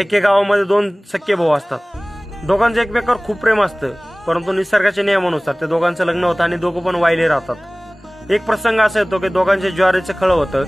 एके गावामध्ये दोन सख्खे भाऊ असतात. दोघांचं एकमेकावर खूप प्रेम असतं परंतु निसर्गाच्या नियमानुसार ते दोघांचं लग्न होतं आणि दोघं पण वाहिले राहतात. एक प्रसंग असा येतो की दोघांच्या ज्वारीचं खळं होतं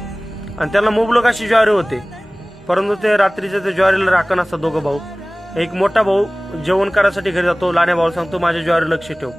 आणि त्याला मुबलक अशी ज्वारी होते परंतु ते रात्रीचे ते ज्वारीला राखण असतात दोघं भाऊ. एक मोठा भाऊ जेवण करायसाठी घरी जातो लहान्या भाऊ सांगतो माझ्या ज्वारी लक्ष ठेव.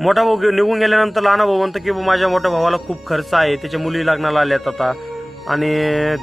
मोठा भाऊ निघून गेल्यानंतर लहान भाऊ म्हणतो की माझ्या मोठ्या भावाला खूप खर्च आहे त्याच्या मुली लग्नाला आल्यात आता. आणि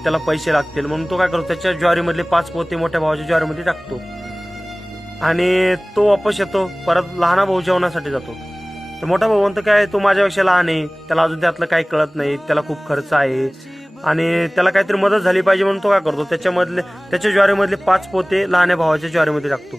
त्याला पैसे लागतील. म्हणून तो काय करतो त्याच्या ज्वारीमधले पाच पोते मोठ्या भावाच्या ज्वारीमध्ये टाकतो. आणि तो वापस येतो परत लहाना भाऊ जेवणासाठी जातो. तर मोठा भाऊ म्हणतो काय तो माझ्यापेक्षा लहान आहे. त्याला अजून त्यातलं काही कळत नाही. त्याला खूप खर्च आहे. आणि त्याला काहीतरी मदत झाली पाहिजे म्हणून तो काय करतो त्याच्यामधले त्याच्या ज्वारीमधले पाच पोते लहान्या भावाच्या ज्वारीमध्ये टाकतो.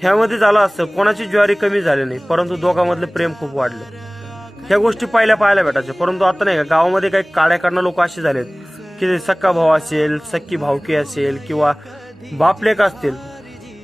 ह्यामध्ये झालं असतं कोणाची ज्वारी कमी झाली नाही परंतु दोघांमधले प्रेम खूप वाढलं. ह्या गोष्टी पहिल्या पाहायला भेटायच्या. परंतु आता नाही का गावामध्ये काही काड्या काढणं लोक असे झालेत की सक्का भाऊ असेल सक्की भावकी असेल किंवा बाप लेख असतील.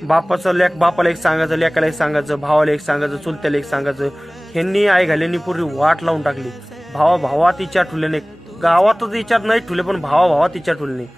बापाचं लेख बापाला एक सांगायचं लेकाला एक सांगायचं भावाला एक सांगायचं चुलत्याला एक सांगायचं. ह्यांनी आई घाल्यांनी पूर्वी वाट लावून टाकली. भावा भावात इचार ठुले नाही. गावातच इचार नाही ठुले पण भावा भावात इचार ठुले नाही.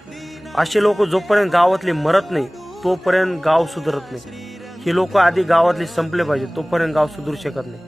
असे लोक जोपर्यंत गावातले मरत नाही तोपर्यंत गाव सुधरत नाही. हे लोक आधी गावातले संपले पाहिजे तोपर्यंत गाव सुधरू शकत नाही.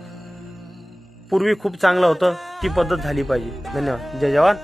पूर्वी खूप चांगलं होतं ती पद्धत झाली पाहिजे. धन्यवाद. जय जवान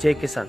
जय किसान.